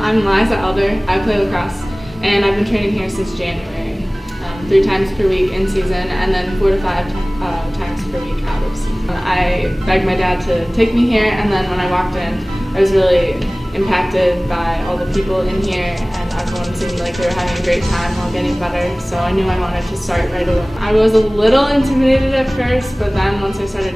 I'm Liza Elder. I play lacrosse and I've been training here since January. Um, three times per week in season and then four to five uh, times per week out of season. I begged my dad to take me here and then when I walked in I was really impacted by all the people in here and everyone seemed like they were having a great time while getting better so I knew I wanted to start right away. I was a little intimidated at first but then once I started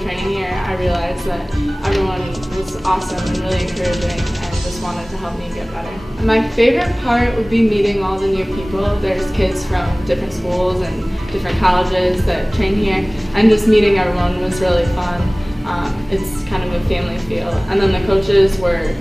training here I realized that everyone was awesome and really encouraging wanted to help me get better. My favorite part would be meeting all the new people. There's kids from different schools and different colleges that train here and just meeting everyone was really fun. Um, it's kind of a family feel. And then the coaches were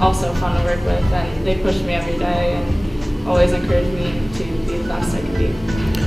also fun to work with and they pushed me every day and always encouraged me to be the best I could be.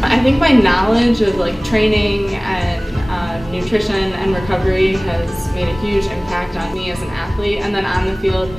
I think my knowledge of like training and uh, nutrition and recovery has made a huge impact on me as an athlete and then on the field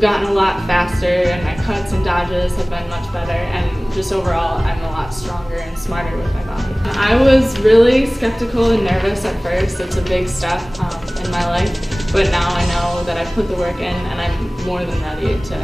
gotten a lot faster and my cuts and dodges have been much better and just overall I'm a lot stronger and smarter with my body. I was really skeptical and nervous at first. It's a big step um, in my life but now I know that I've put the work in and I'm more than ready to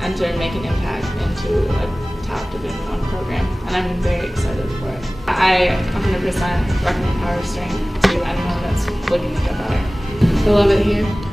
enter and make an impact into a top Division One program and I'm very excited for it. I 100% recommend Power Strength to anyone that's looking to get better. I love it here.